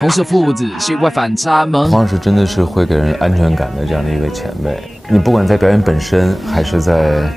同是父子，是外反差萌。黄老师真的是会给人安全感的这样的一个前辈。你不管在表演本身，还是在，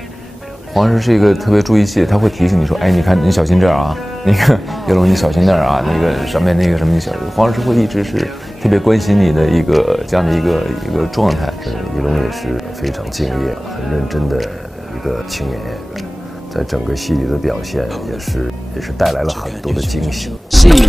黄老师是一个特别注意细节，他会提醒你说：“哎，你看你小心这 儿啊，那个叶龙你小心那儿啊，那个上面那个什么你小。”黄老师会一直是特别关心你的一个这样的一个一个状态。叶龙也是非常敬业、很认真的一个青年演员，在整个戏里的表现也是也是带来了很多的惊喜。戏里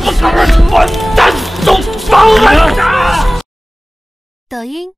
这么争宠，你怎么敢完蛋？都包了他！抖音。